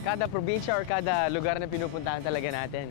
kada probinsya or kada lugar na pinupuntahan talaga natin.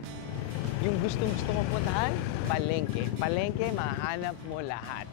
Yung gustong-gusto mong puntahan, palengke. Palengke, mahanap mo lahat.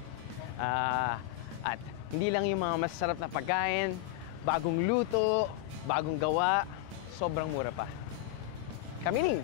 Ah, at hindi lang yung mga masarap na pagkain, bagong luto, bagong gawa, sobrang mura pa. Kamiling!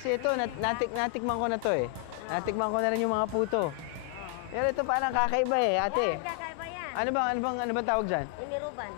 Kasi ito, nat natik natikman ko na to eh. Natikman ko na rin yung mga puto. Pero ito parang kakaiba eh, ate. Ano bang, ano bang, ano bang tawag dyan? Iniruban.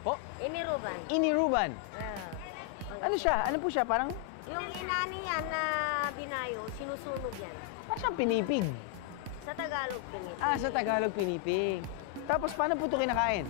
Po? Iniruban. Iniruban. Ah. Ano siya? Ano po siya? Parang, Yung inani yan na binayo, sinusunog yan. parang siyang pinipig. Sa Tagalog, pinit. Ah, sa Tagalog, pinipig. Tapos, paano po ito kinakain?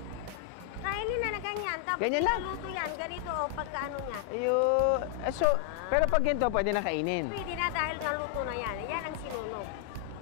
Kainin na na ganyan. Tapos Ganyan lang? niluluto yan. Ganito o pagkaano niya. Ayun. Eh, so, pero pag ganito, pwede na kainin. Pwede na dahil naluto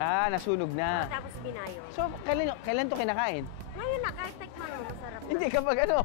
Ah, nasunog na. Tapos binayo. So, kailan, kailan to kinakain? Ngayon na, kahit tikman mo, masarap na. Hindi kapag ano,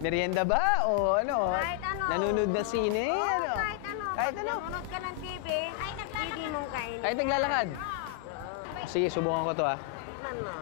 merienda ba? O ano? Kahit ano. Nanonood na sine? Oo, ano? kahit ano. Kahit ano? nanonood ka ng TV, pwede mong kainin. Kahit naglalakad? Oo. Sige, subukan ko to ah. Tikman mo.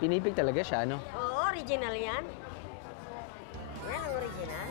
Pinipig talaga siya, ano? Oo, original yan. Yan ang original.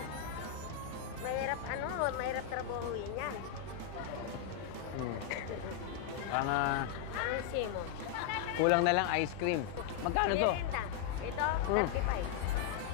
Mahirap ano, mahirap trabahuin yan. Hmm. Parang ah, Ang simo. kulang na lang ice cream. Magkano to? Ito, Mm. 35.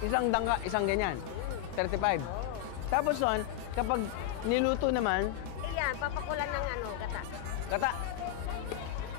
Isang dangka, isang ganyan. Mm. 35. Oo. Tapos nun, kapag niluto naman, Iyan, papakulan ng ano, gata. kata.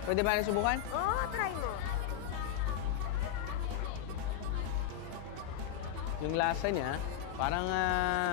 Pwede ba na subukan? Oo, try mo. Yung lasa niya, parang ah,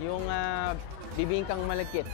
yung ah, bibingkang malagkit.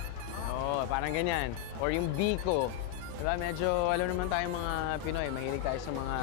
Oo, parang ganyan. Or yung biko. Diba, medyo, alam naman tayong mga Pinoy, mahilig tayo sa mga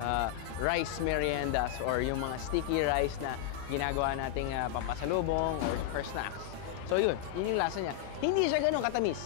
ah, rice meriendas or yung mga sticky rice na ginagawa nating ah, pampasalubong or for snacks. So yun, yun yung lasa niya. Hindi siya ganun katamis.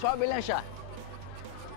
Suabe lang siya.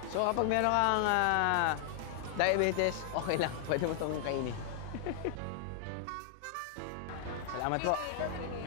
So kapag meron kang ah, diabetes, okay lang. Pwede mo itong kainin. salamat po.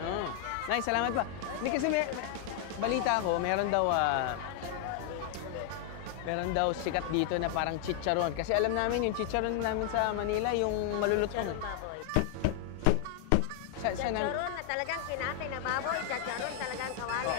Oh. Nice, salamat pa. Hindi kasi may- balita ko, meron daw ah, meron daw sikat dito na parang chicharon. Kasi alam namin yung chicharon namin sa Manila, yung malulutong. Charon baboy. Sa, sa nam- Charon na talagang kinatay na baboy. Charon talagang kawali.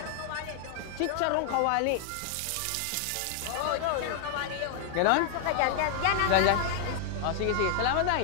chicharong kawali. Oo, charon kawali yun. Ganon? Pasok ka dyan, dyan. Dyan ang Dyan, dyan. ano, Oh, sige, sige. Salamat, Nay.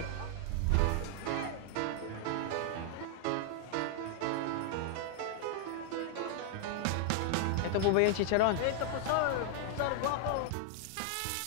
Ito po ba yung chicharon? Ito po, sir. Sir, guwapo.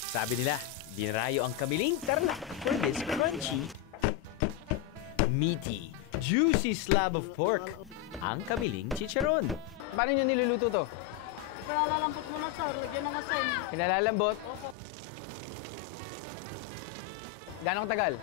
Sabi nila, dinarayo ang kamiling tarla for this crunchy, meaty, juicy slab of pork, ang kamiling chicharon. Paano nyo niluluto to? Palalambot mo na, sir. Lagyan ng asin. Pinalalambot? Gano'ng tagal?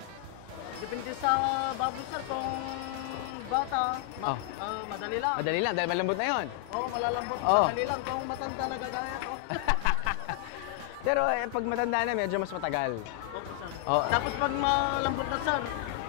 Depende sa baboy, sir. Kung bata, Oh. ma- ah, madali lang. Madali lang, dahil malambot na yon. Oo, malalambot. Oh. Madali lang. Kung matanda na gagaya ko. Pero eh, pag matanda na, medyo mas matagal. Opo, sir. Oh. Tapos pag malambot na, sir,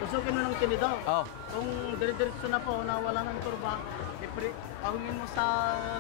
tusukin mo ng tinidor. Oh. Kung dire-diretso na po na wala ng turba, ipri awingin mo sa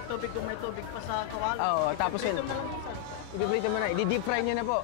tubig kung may tubig pa sa kawali. Oo, tapos yun. Ipiprito mo lang yun, sir. Ibibrito mo na. I-deep fry nyo na po.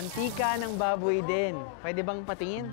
Mantika ng baboy din. Pwede bang patingin?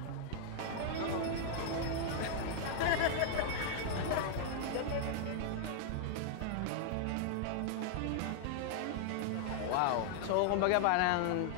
Wow. So, kumbaga parang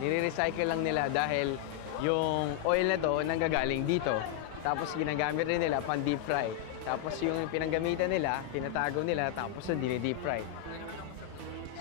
nire-recycle lang nila dahil yung oil na to nanggagaling dito. Tapos ginagamit rin nila pang deep fry. Tapos yung pinanggamitan nila, tinatago nila, tapos na dini-deep fry.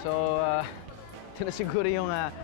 So, ah, ito na siguro yung ah,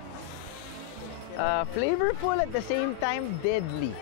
ah, flavorful at the same time deadly.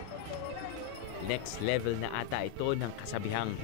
Next level na ata ito ng kasabihang,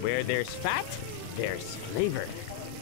where there's fat, there's flavor.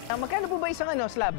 Ah, magkano po ba isang ano, slab?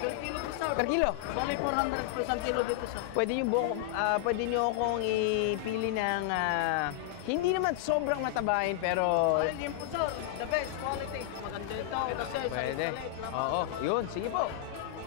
Per kilo po, sir. Per kilo? Bali, 400 per isang kilo dito, sir. Pwede yung buong, ah, pwede nyo akong ipili ng ah, hindi naman sobrang matabahin pero Ay, yun po, sir. The best quality. Maganda ito. Kasi sa Pwede. Oo, yun. Sige po.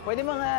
Pwede mga...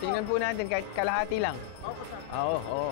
Tingnan po natin kahit kalahati lang. Opo, sir. Oo, oo.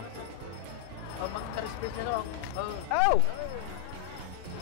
Oh, magka-respeto ako. Oh, Oh!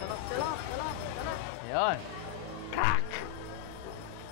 salap, salap, salap, salap. Ayun. Crack!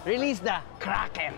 Release the Kraken!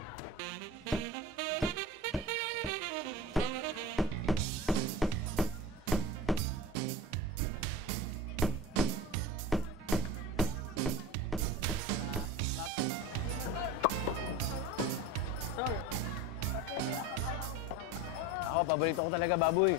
Talaga baboy.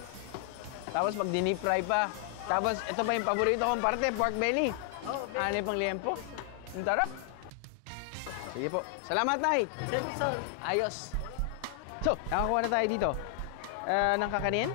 Tapos pag dinip fry pa. Tapos ito pa yung paborito kong parte, pork belly. oh, Ano pang liempo? Ang tarap. Sige po. Salamat, Nay. sir, sir. Ayos. So, nakakuha na tayo dito ah, ng kakanin.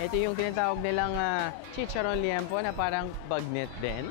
Ito yung tinatawag nilang ah, chicharon liempo na parang bagnet din.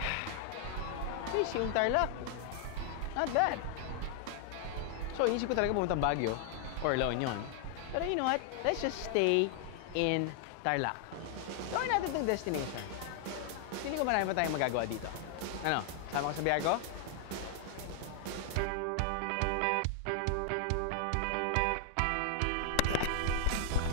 Fish yung tarlac. Not bad. So, inisip ko talaga pumunta Baguio or La Union. Pero you know what? Let's just stay in Tarlac. Gawin natin itong destination. Hindi ko marami pa tayong magagawa dito. Ano? Sama ka sa biyag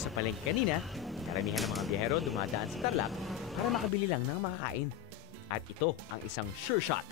sa palengke kanina, karamihan ng mga biyahero dumadaan sa Tarlac para makabili lang ng makakain. At ito ang isang sure shot,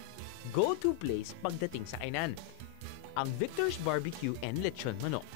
go-to place pagdating sa kainan. Ang Victor's Barbecue and Lechon Manok.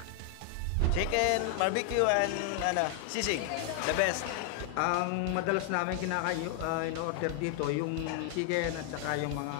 Chicken, barbecue, and ano, sisig. The best. Ang madalas namin kinakain uh, in order dito yung chicken at saka yung mga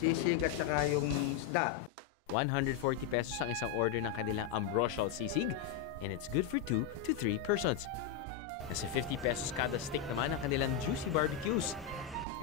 sisig at saka yung isda. 140 pesos ang isang order ng kanilang ambrosial sisig and it's good for 2 to 3 persons. Nasa 50 pesos kada stick naman ang kanilang juicy barbecues.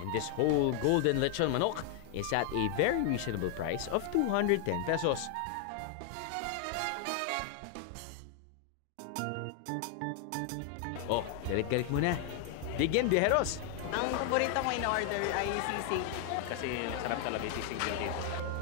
And this whole golden lechon manok is at a very reasonable price of 210 pesos. Oh, galit-galit muna. Bigyan, biheros! Ang paborito ko in-order ay sisig. kasi sarap talaga yung sisig dito.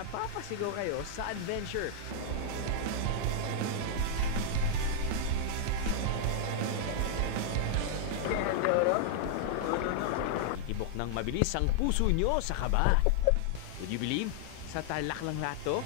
Mapapasigaw kayo sa adventure. Titibok ng mabilis ang puso nyo sa kaba. Would you believe? Sa talak lang lahat to?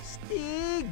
Stig!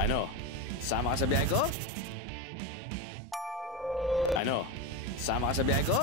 Ano? Sama ka sa biyahe ko? Sama ka sa biyahe ko?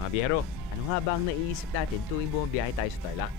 Mga biyero, ano nga ba ang naiisip natin tuwing bumabiyahe tayo sa Tarlac?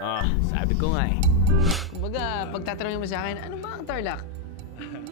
Ah, sabi ko nga eh. Kumbaga, pagtatanungin mo sa akin, ano ba ang Tarlac?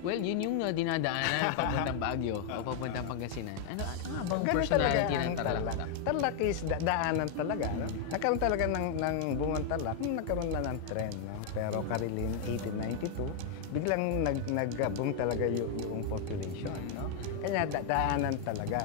Well, yun yung uh, dinadaanan papuntang Baguio o papuntang Pangasinan. Ano, ano nga bang Ganun personality talaga ng ang Tarlac? Tarlac. Tarlac is da- daanan talaga. No? Nagkaroon talaga ng, ng bumang Tarlac, nagkaroon na ng trend. No? Pero Karilin, 1892, biglang nag, nag-boom talaga yung, yung population. No? Kanya da- daanan talaga.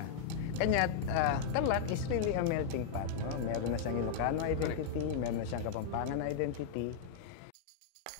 Kanya ah, Tarlac is really a melting pot. No? Meron na siyang Ilocano identity, meron na siyang Kapampangan identity,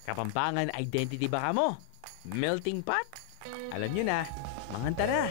Kapampangan identity ba ka mo? Melting pot? Alam nyo na, manganta na!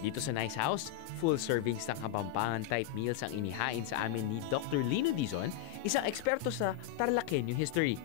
Dito sa Nice House, full servings ng Kapampangan type meals ang inihain sa amin ni Dr. Lino Dizon, isang eksperto sa Tarlakenyo history.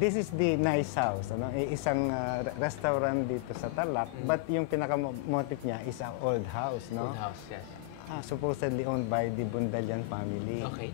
This is the nice house, ano? I- isang uh, re- restaurant dito sa Tarlac, but yung pinaka-motive niya is a old house, no? Old house, yes. Ah, supposedly owned by the Bundalian family. Okay.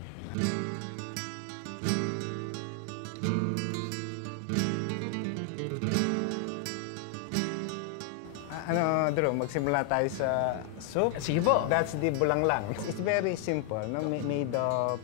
Drew, magsimula tayo sa soup. Sige po. That's the bulanglang. It's, very simple, no? Ma- Made of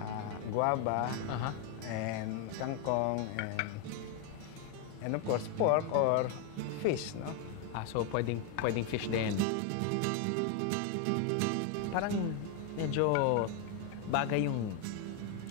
ah, guava Aha. and kangkong and and of course pork or fish, no? Ah, so pwedeng, pwedeng fish din. Parang medyo bagay yung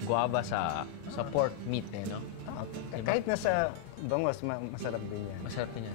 guava sa sa pork meat eh, no? Okay. Diba? Kahit nasa bangos, ma- masarap din yan. Masarap din yan.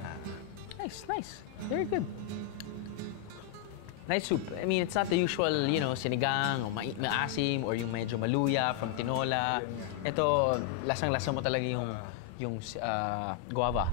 Nice, nice. Very good. Nice soup. I mean, it's not the usual, you know, sinigang o maasim or yung medyo maluya from tinola. Ito, lasang-lasa mo talaga yung yung ah, guava.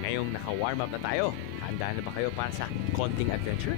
Ngayong naka-warm up na tayo, handa na ba kayo para sa konting adventure?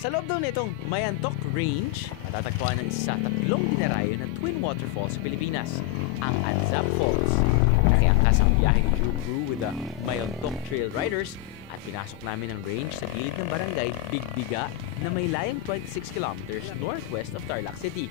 Sa loob daw nitong Mayantok Range, matatagpuan isa sa tatlong dinarayo ng Twin Waterfalls sa Pilipinas, ang Anzap Falls. Nakiangkas ang biyahe ni Drew Crew with the Mayantok Trail Riders at pinasok namin ang range sa gilid ng barangay Bigbiga na may layang 26 kilometers northwest of Tarlac City.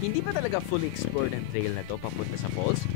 Hindi pa talaga fully explored ang trail na to papunta sa falls,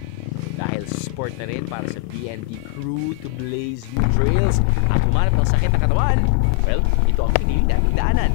dahil sport na rin para sa BND crew to blaze new trails at humanap ng sakit na katawan, well, ito ang pinili nating daanan.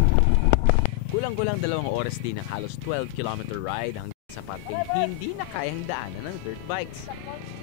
Kulang-kulang dalawang oras din ng halos 12-kilometer ride hanggang sa parting hindi na kayang daanan ng dirt bikes.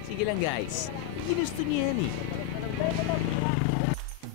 Sige lang guys, ginusto niya yan eh.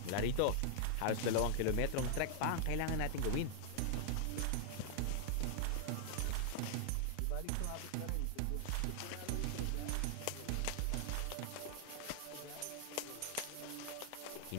Mula rito, halos dalawang kilometrong trek pa ang kailangan natin gawin.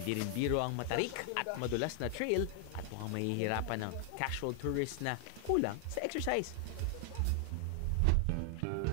Hindi rin biro ang matarik at madulas na trail at mukhang mahihirapan ng casual tourist na kulang sa exercise.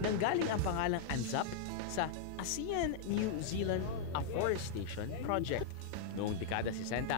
Nanggaling ang pangalang ANZAP sa ASEAN New Zealand Afforestation Project. Noong dekada 60,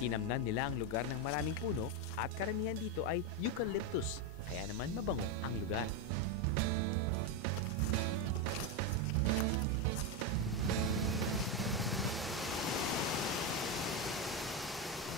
tinamnan nila ang lugar ng maraming puno at karamihan dito ay eucalyptus, kaya naman mabango ang lugar.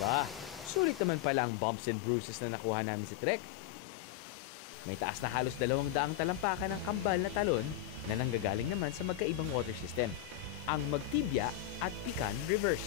Ba, sulit naman pala ang bumps and bruises na nakuha namin sa trek. May taas na halos dalawang daang talampakan ng kambal na talon na nanggagaling naman sa magkaibang water system, ang Magtibia at Pican Rivers.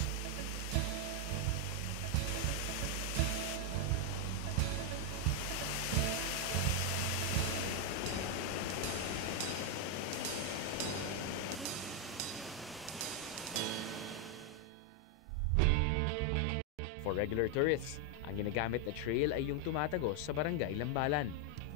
Tourists, ang ginagamit na trail ay yung tumatagos sa barangay Lambalan.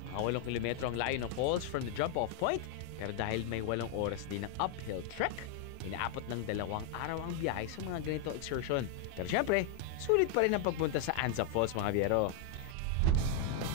Mga walong kilometro ang layo ng falls from the jump-off point, pero dahil may walong oras din ng uphill trek, inaabot ng dalawang araw ang biyahe sa mga ganitong excursion. Pero syempre, sulit pa rin ang pagpunta sa Anza Falls mga biyero.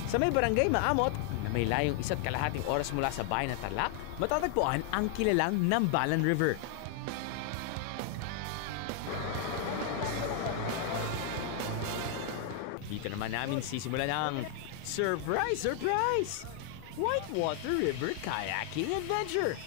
Sa may barangay Maamot, na may layong isa't kalahating oras mula sa bayan ng Tarlac, matatagpuan ang kilalang Nambalan River. Naman namin sisimulan ang Surprise! Surprise! Whitewater River Kayaking Adventure!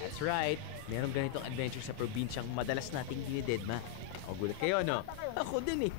That's right, meron ganitong adventure sa probinsyang madalas nating dinidedma. Magulat kayo, no? Ako din eh.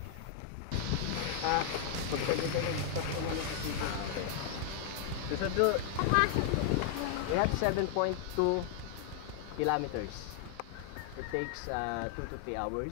We have 7.2 kilometers. It takes 2 to 3 hours.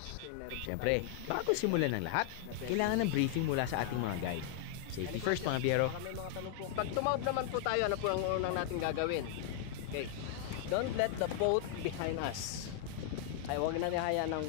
Siyempre, bago simulan ng lahat, kailangan ng briefing mula sa ating mga guide. Safety first mga biyero. Pag tumawag naman po tayo, ano po ang unang natin gagawin? Okay. Don't let the boat behind us. Ay, huwag natin hayaan ng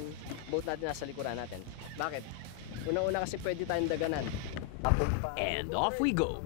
boat natin nasa likuran natin. Bakit? Unang-una kasi pwede tayong daganan. And off we go!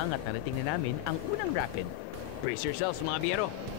Lang at narating na namin ang unang rapid. Brace yourselves mga biyero!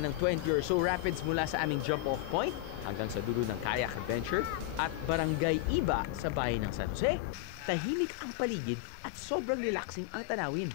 Gitna ng 20 or so rapids mula sa aming jump-off point hanggang sa dulo ng kayak adventure at barangay Iba sa bayan ng San Jose, tahimik ang paligid at sobrang relaxing ang tanawin.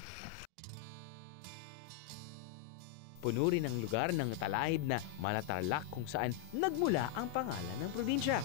Puno rin ang lugar ng talahib na Malatarlac kung saan nagmula ang pangalan ng probinsya.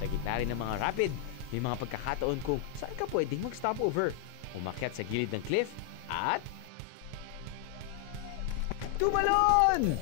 Sa gitna rin ng mga rapid, may mga pagkakataon kung saan ka pwedeng mag-stopover. umakyat sa gilid ng cliff, at... Tumalon!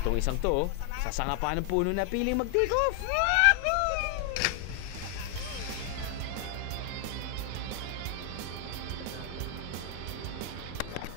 Itong isang to, sasanga pa ng puno na piling mag-take off!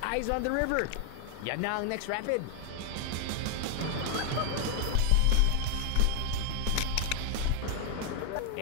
Eyes on the river! Yan na ang next rapid!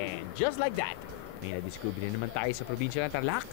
And just like that, may na-discover na naman tayo sa probinsya ng Tarlac.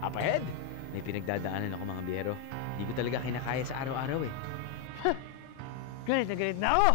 Up ahead, may pinagdadaanan ako mga biyero. Hindi ko talaga kinakaya sa araw-araw eh. Galit na galit na ako!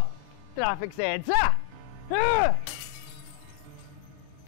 Traffic sa EDSA!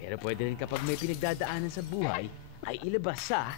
Pero pwede rin kapag may pinagdadaanan sa buhay, ay ilabas sa...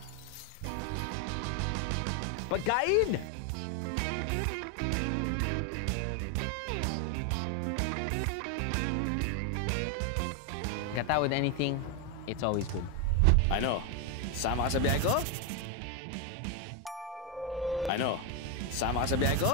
Pagkain! Gata with anything, it's always good. Ano? Sama ka sa biyahe ko? Ano? Sama ka sa biyahe ko?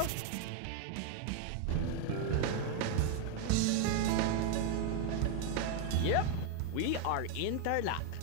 Yep, we are in Tarlac.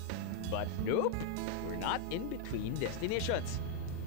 But nope, we're not in between destinations.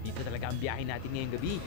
Dito talaga ang biyahe natin ngayong gabi.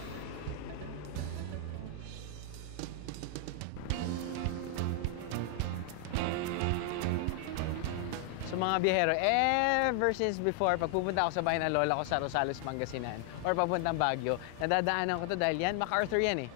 So mga biyahero, ever since before, pag pupunta ako sa bahay ng lola ko sa Rosales, Pangasinan, or papuntang Baguio, nadadaanan ko to dahil yan, MacArthur yan eh.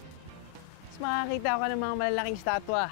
Tapos makakita ako ng mga malalaking statwa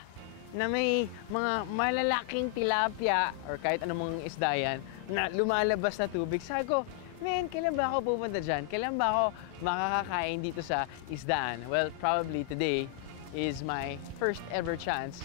na may mga malalaking tilapia or kahit mga isda yan na lumalabas na tubig. Sabi ko, man, kailan ba ako pupunta dyan? Kailan ba ako makakakain dito sa isdaan? Well, probably today is my first ever chance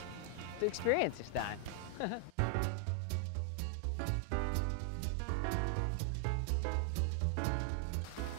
to experience isdaan.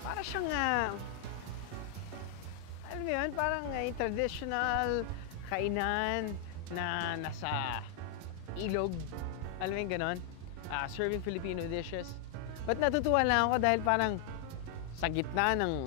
Para siyang, ah, alam mo yun, parang a traditional kainan na nasa ilog. Alam mo yung ganon? Ah, serving Filipino dishes. But natutuwa lang ako dahil parang sa gitna ng,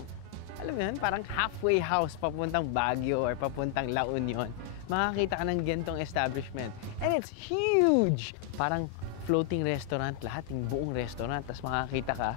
alam mo yun, parang halfway house papuntang Baguio or papuntang La Union, makakita ka ng gentong establishment. And it's huge! Parang floating restaurant, lahat yung buong restaurant. Tapos makakita ka,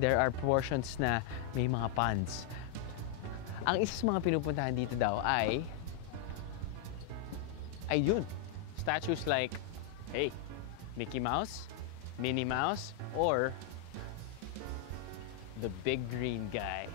there are portions na may mga ponds. Ang isa sa mga pinupuntahan dito daw ay ay yun. Statues like, hey, Mickey Mouse, Minnie Mouse, or the big green guy,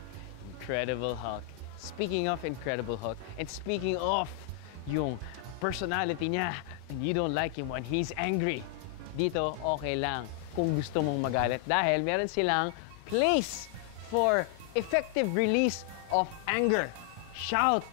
Incredible Hulk. Speaking of Incredible Hulk, and speaking of yung personality niya, and you don't like him when he's angry, dito okay lang kung gusto mong magalit dahil meron silang place for effective release of anger. Shout!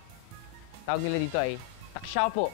Tawag nila dito ay takshapo.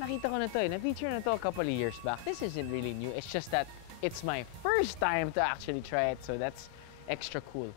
Nakita ko na to eh. Na-feature na to a couple of years back. This isn't really new. It's just that it's my first time to actually try it. So that's extra cool.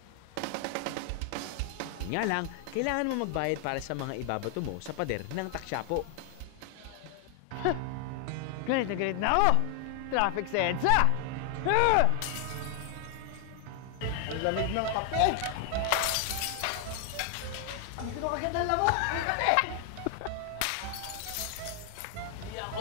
Nga lang, kailangan mo magbayad para sa mga ibabato mo sa pader ng taksyapo. Galit na galit na ako! Traffic sa EDSA! Ah! Ang lamig ng kape! Ang gusto kagad ng lamok! Ang kape!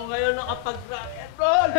Ako ngayon nakapag-rock and roll!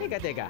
Teka, teka.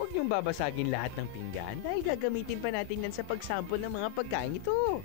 Huwag niyong babasagin lahat ng pinggan dahil gagamitin pa natin yan sa pagsample ng mga pagkain ito.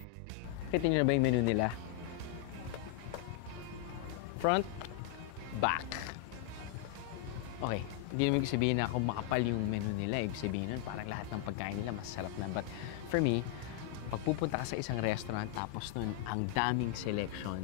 Kita niyo na ba yung menu nila? Front, back. Okay, hindi naman ibig sabihin na kung makapal yung menu nila, ibig sabihin nun parang lahat ng pagkain nila masarap na. But for me, pag pupunta ka sa isang restaurant tapos nun ang daming selection,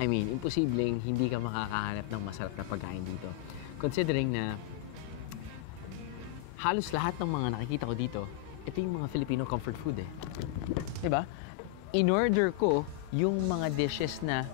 I mean, imposibleng hindi ka makakahanap ng masarap na pagkain dito. Considering na halos lahat ng mga nakikita ko dito, ito yung mga Filipino comfort food eh. ba? In-order ko yung mga dishes na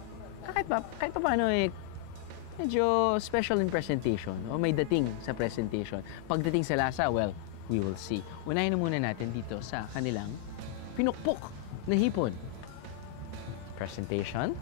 kahit pa kahit pa paano eh medyo special in presentation o may dating sa presentation. Pagdating sa lasa, well, we will see. Unahin na muna natin dito sa kanilang pinukpok na hipon. Presentation.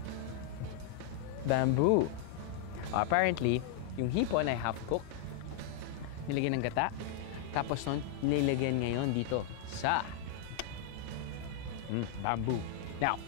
Bamboo. Apparently, yung hipon ay half-cooked. Nilagyan ng gata. Tapos nun, nilagyan ngayon dito sa mm, bamboo. Now,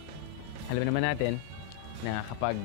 alam naman natin na kapag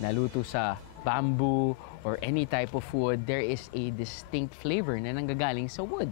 naluto sa bamboo or any type of wood, there is a distinct flavor na nanggagaling sa wood.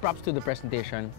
Props to the presentation.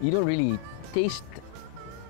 You don't really taste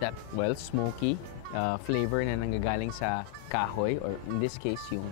that, well, smoky uh, flavor na nanggagaling sa kahoy or in this case, yung,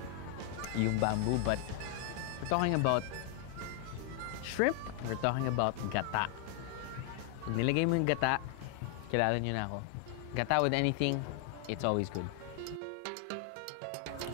yung bamboo. But we're talking about shrimp, we're talking about gata. Pag nilagay mo yung gata, kilala nyo na ako. Gata with anything, it's always good.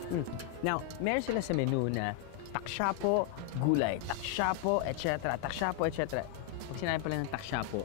Mm. Now, meron sila sa menu na takshapo, gulay, takshapo, etc. Takshapo, etc. Pag sinabi pala ng takshapo,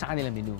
sa kanilang menu,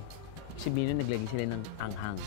si menu naglagay sila ng anghang.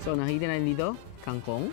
So, nakikita natin dito, kangkong,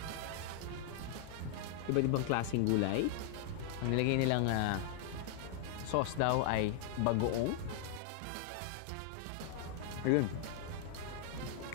iba't ibang klaseng gulay. Ang nilagay nilang ah, sauce daw ay bagoong. Ayun.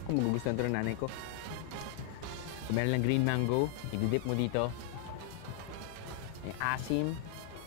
Kung magugustuhan ito ng nanay ko. Kung meron lang green mango, ididip mo dito. May asim,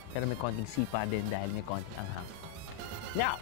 pero may konting sipa din dahil may konting anghang. Now,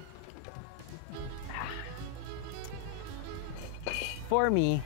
for me,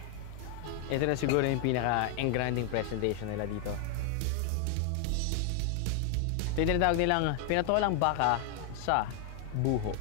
ito na siguro yung pinaka-engranding presentation nila dito. Ito yung tinatawag nilang pinatolang baka sa buho.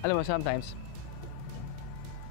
Alam mo, sometimes,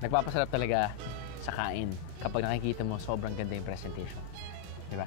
nagpapasarap talaga sa kain kapag nakikita mo sobrang ganda yung presentation. Di ba?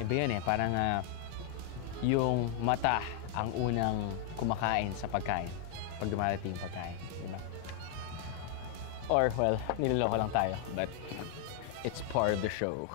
Iba yun eh, parang ah, yung mata ang unang kumakain sa pagkain pag dumarating yung pagkain. Di ba? Or, well, niloloko lang tayo. But, it's part of the show.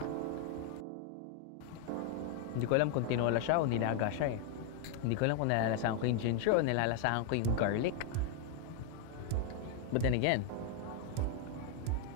Hindi ko alam kung tinola siya o nilaga siya eh. Hindi ko alam kung nalalasahan ko yung ginger o nilalasahan ko yung garlic. But then again,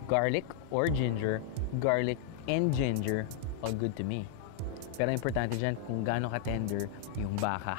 garlic or ginger, garlic and ginger, all good to me. Pero importante dyan, kung gaano ka-tender yung baka.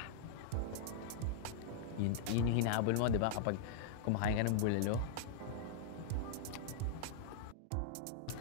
Yun, yun yung hinahabol mo, di ba? Kapag kumakain ka ng bulalo.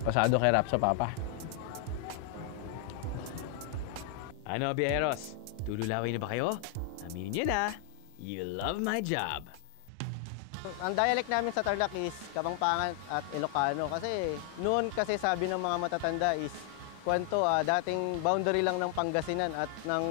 Pasado kay Rap sa Papa. Ano, biyeros? Tululaway na ba kayo? Aminin nyo na, you love my job. Ang dialect namin sa Tarlac is Kapampangan at Ilocano kasi noon kasi sabi ng mga matatanda is kwento ah, dating boundary lang ng Pangasinan at ng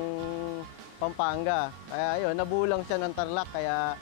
Pampanga. Kaya ayun, nabulang siya ng Tarlac kaya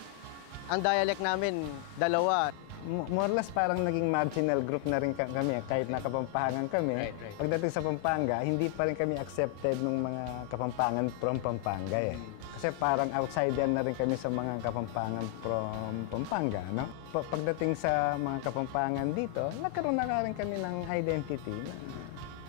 ang dialect namin dalawa. Mo- More or less parang naging marginal group na rin ka- kami kahit nakapampangan kami. Right, right. Pagdating sa Pampanga, hindi pa rin kami accepted ng mga kapampangan from Pampanga eh. Kasi parang outsider na rin kami sa mga kapampangan from Pampanga, no? Pa- Pagdating sa mga kapampangan dito, nagkaroon na rin kami ng identity na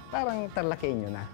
parang tarlakenyo na.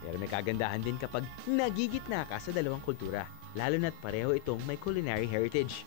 Pero may kagandahan din kapag nagigitna ka sa dalawang kultura. Lalo na't pareho itong may culinary heritage.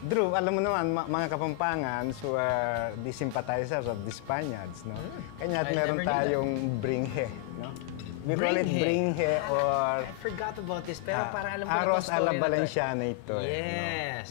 Drew, alam mo naman, ma- mga Kapampangans who are the sympathizers of the Spaniards, no? Kanya I meron tayong bringhe, no? We call it bringhe or I forgot about this, pero ah, para alam ko na arroz tong a la story na to. Valenciana ito. eh, no? Yes.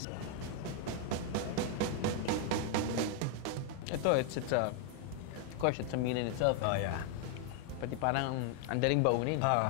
Ito, it's, it's a, of course, it's a meal in itself. Oh, yeah. Pati parang ang daling baunin. Ah.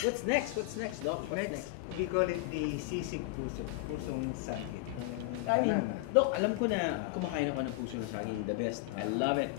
What's next? What's next, Doc? next, we call it the sisig puso, pusong sagit. Mean, Dok, alam ko na kumakain ako ng puso ng saging, the best. I love it.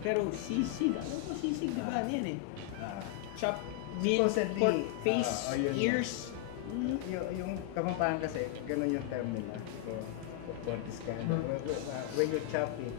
Pero sisig, alam ko sisig, di ba? Ano yan eh? Chop, meat, pork, face, ah, oh, yun nga. ears. Mm. yung, yung Kapampangan kasi, ganun yung term nila for this kind of, uh, when you chop it,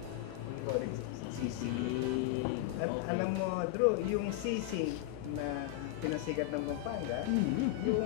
we call it sisig. Sisig. At Okay. alam mo, Drew, yung sisig na pinasikat ng Pampanga, Mm-hmm. yung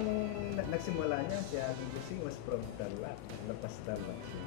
na- nagsimula niya, si Aging Gusing was from Tarlac. Lapas Tarlac siya.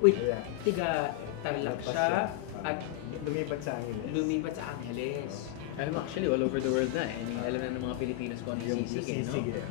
Wait, Yeah. tiga Tarlac Lapas siya Ah, at lumipat sa Angeles. lumipat sa Angeles. Alam mo, actually, all over the world na eh. Alam na ng mga Pilipinos kung ano yung Yung sisig, eh, no? sisig, eh.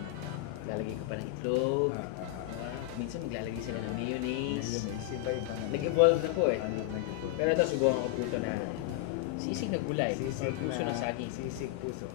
Lalagay ka pa ng itlog. Ah, ah, ah. minsan maglalagay sila ng mayonnaise. Iba-iba na. Nag-evolve na po eh. Ano. Pero ito, subukan ko po ito na sisig na gulay or puso na ng saging. Sisig puso.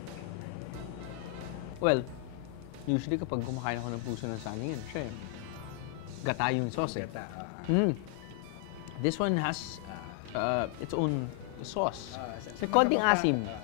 Well, usually kapag kumakain ako ng puso ng saging, ano siya eh. Gata yung sauce eh. Gata. ah, Mm. This one has uh, its own sauce. ah, sa- sa mga konting kapampangan, asim. ah,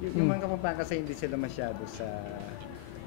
yung, yung mga kapampangan kasi hindi sila masyado sa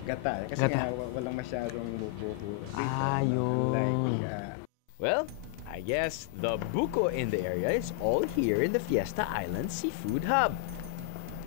gata. eh. Kasi Gata. nga wa- walang masyadong bubuko dito. Ah, yun. Like, ah, Well, I guess the buko in the area is all here in the Fiesta Island Seafood Hub.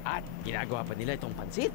At ginagawa pa nila itong pansit.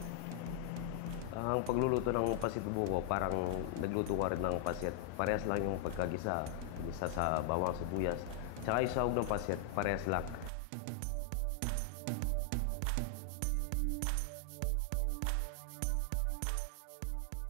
Ang pagluluto ng pasit buko, parang nagluto ka rin ng pasit. Parehas lang yung pagkagisa. Gisa sa bawang sibuyas. Tsaka yung sahog ng pasit, parehas lang.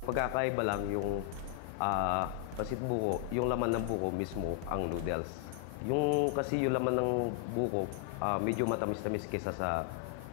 Pagkakaiba lang yung ah, pasit buko, yung laman ng buko mismo ang noodles. Yung kasi yung laman ng buko, ah, medyo matamis-tamis kesa sa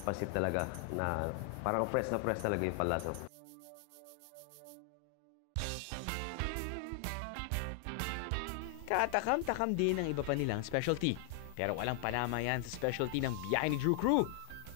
pasit talaga na parang fresh na fresh talaga yung palasa. Katakam-takam din ang iba pa nilang specialty. Pero walang panama yan sa specialty ng biyahe ni Drew Crew.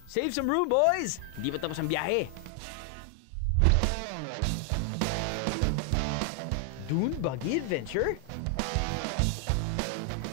Save some room, boys! Hindi pa tapos ang biyahe. Dune Buggy Adventure?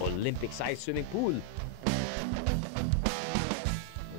Olympic-sized swimming pool?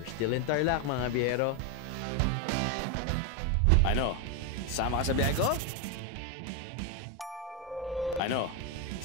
We're still in Tarlac, mga biyero. Ano? Sama ka sa biyahe ko? Ano?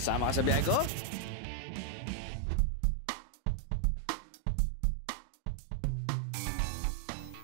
Sama ka sa biyahe ko?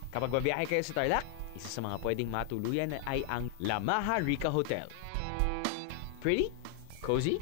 Kapag babiyahe kayo sa Tarlac, isa sa mga pwedeng matuluyan ay ang La Maha Rica Hotel. Pretty, cozy,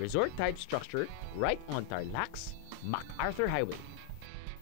resort-type structure right on Tarlac's MacArthur Highway.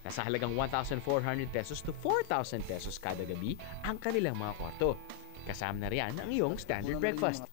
Nasa halagang 1,400 pesos to 4,000 pesos kada gabi ang kanilang mga kwarto. Kasama na riyan ang iyong standard breakfast.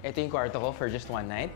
Ito yung kwarto ko for just one night.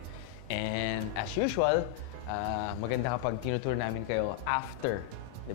And as usual, ah, maganda kapag tinutour namin kayo after.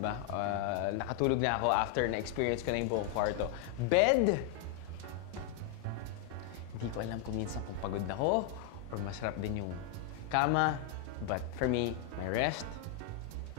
ba? Ah, nakatulog na ako after na-experience ko na yung buong kwarto. Bed! Hindi ko alam kung minsan kung pagod na ako or masarap din yung kama. But for me, my rest,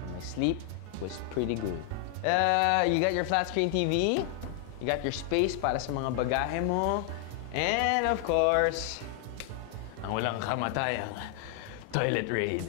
my sleep was pretty good. Uh, you got your flat screen TV. You got your space para sa mga bagahe mo. And of course, ang walang kamatayang toilet raid.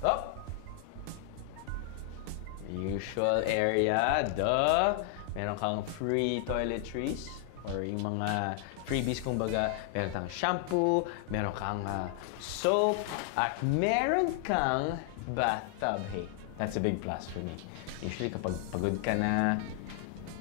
Oh! Usual area, duh. Meron kang free toiletries or yung mga freebies kumbaga. Meron kang shampoo, meron kang ah, soap, at meron kang bathtub. Hey, that's a big plus for me. Usually kapag pagod ka na,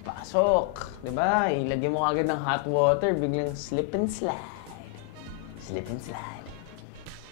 pasok. Ba? Ilagyan mo agad ng hot water, biglang slip and slide. Slip and slide.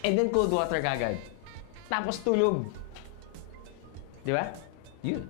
And then cold water kagad. Tapos tulog. Di ba? Yun.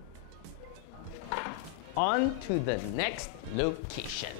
On to the next location.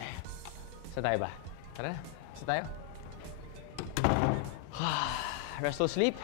Sa tayo ba? Tara na. Sa tayo. Restful sleep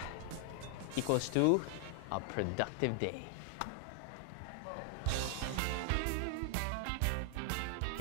equals to a productive day.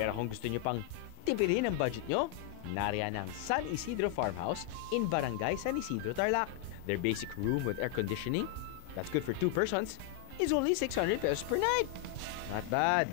Pero kung gusto nyo pang tipirin ang budget nyo, nariyan ang San Isidro Farmhouse in Barangay San Isidro, Tarlac. Their basic room with air conditioning, that's good for two persons, is only 600 pesos per night. Not bad.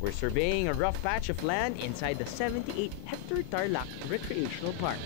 We're surveying a rough patch of land inside the 78-hectare Tarlac Recreational Park.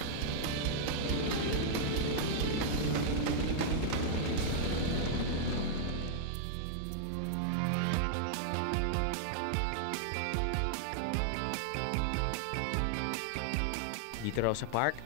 Dito raw sa park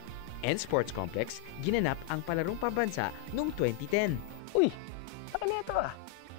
and sports complex, ginanap ang palarong pambansa noong 2010. Uy, na ito ah.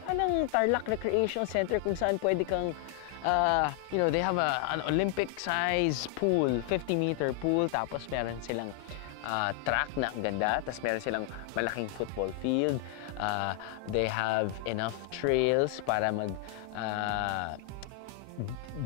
Anong Tarlac Recreation Center kung saan pwede kang, uh, you know, they have a, an Olympic-size pool, 50-meter pool, tapos meron silang uh, track na ganda, tapos meron silang malaking football field. Uh, they have enough trails para mag uh,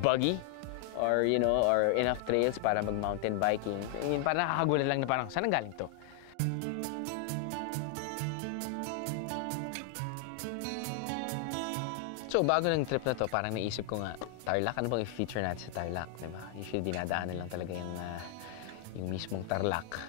buggy or you know or enough trails para mag mountain biking. I mean, parang nakakagulan lang na parang saan ang galing to? So, bago ng trip na to, parang naisip ko nga, Tarlac, ano bang i-feature natin sa Tarlac, di ba? Usually, dinadaanan lang talaga yung, ah, yung mismong Tarlac.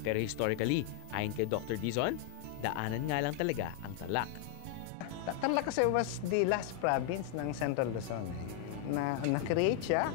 Pero historically, ayon kay Dr. Dizon, daanan nga lang talaga ang Tarlac. Ta- Tarlac kasi was the last province ng Central Luzon. Eh, na na-create siya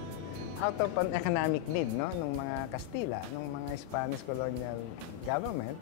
out of an economic need no ng mga Kastila, ng mga Spanish colonial government.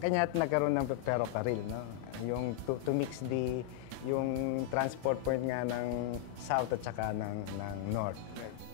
Kanya nagkaroon ng ferrocarril, no? Yung to, to mix the yung transport point nga ng south at saka ng, ng north.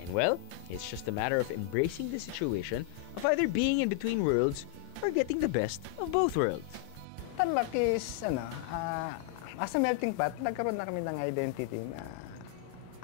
And well, it's just a matter of embracing the situation of either being in between worlds or getting the best of both worlds. Tarlac is, ano, ah, as a melting pot, nagkaroon na kami ng identity na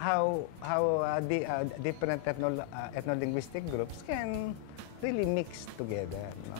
how how uh, the uh, different ethno, uh, ethno-linguistic groups can really mix together, no?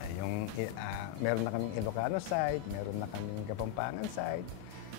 Ah, yung uh, meron na kaming Ilocano side, meron na kaming Kapampangan side.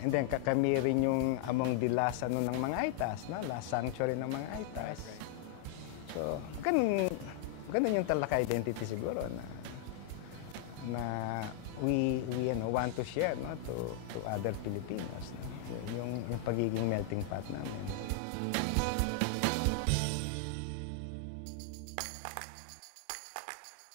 And then ka- kami rin yung among the last ano ng mga Aitas, no? Last sanctuary ng mga Aitas. So, ganun, ganun yung Tarlac identity siguro na na we we you know, want to share no to to other Filipinos no? Yung yung pagiging melting pot namin.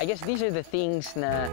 I guess these are the things na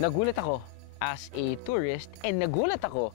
nagulat ako as a tourist and nagulat ako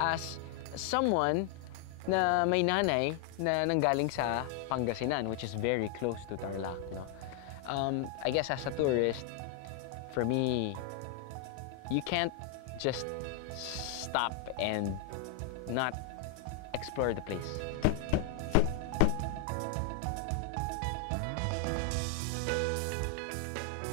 as someone na may nanay na nanggaling sa Pangasinan, which is very close to Tarlac. No? Um, I guess as a tourist, for me, you can't just stop and not explore the place.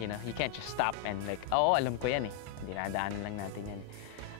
You know, you can't just stop and like, oo, alam ko yan eh. Dinadaanan lang natin yan.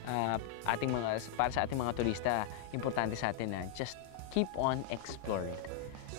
Ah, ating mga, para sa ating mga turista, importante sa atin na just keep on exploring.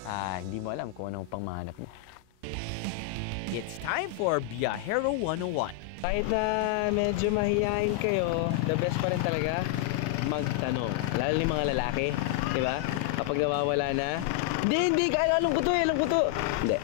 Ah, hindi mo alam kung anong pang mahanap mo. It's time for Biahero 101. Kahit na medyo mahihain kayo, the best pa rin talaga, magtanong. Lalo ni mga lalaki, di ba? Kapag nawawala na, hindi, hindi, kaya alam ko to, alam ko to. Hindi,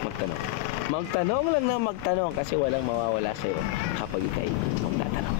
magtanong. Magtanong lang na magtanong kasi walang mawawala sa'yo kapag ikay magtatanong.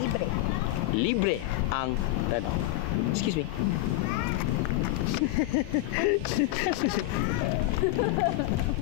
Libre. Libre ang tanong. Excuse me.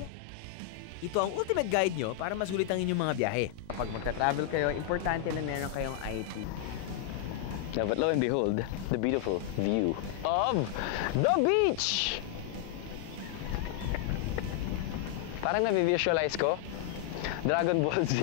Ito ang ultimate guide nyo para masulit ang inyong mga biyahe. Kapag magta-travel kayo, importante na meron kayong ID. Now, but lo and behold, the beautiful view of the beach! Parang na-visualize ko, Dragon Ball Z.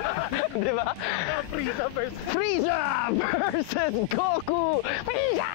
Di ba? Frieza versus... Frieza versus Goku! Frieza!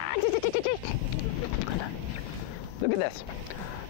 Look at this.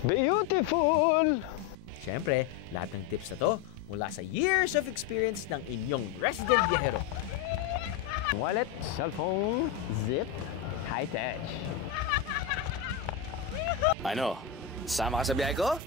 Beautiful! Siyempre, lahat ng tips na to mula sa years of experience ng inyong resident biyahero. Wallet, cellphone, zip, high-tech. Ano? Sama ka sa biyahe ko?